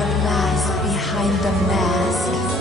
what lies behind the mask.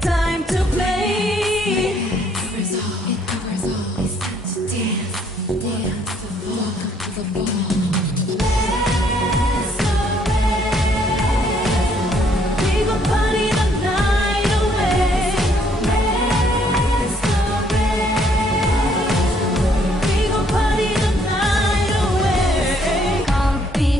Time to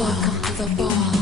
Welcome to the ball.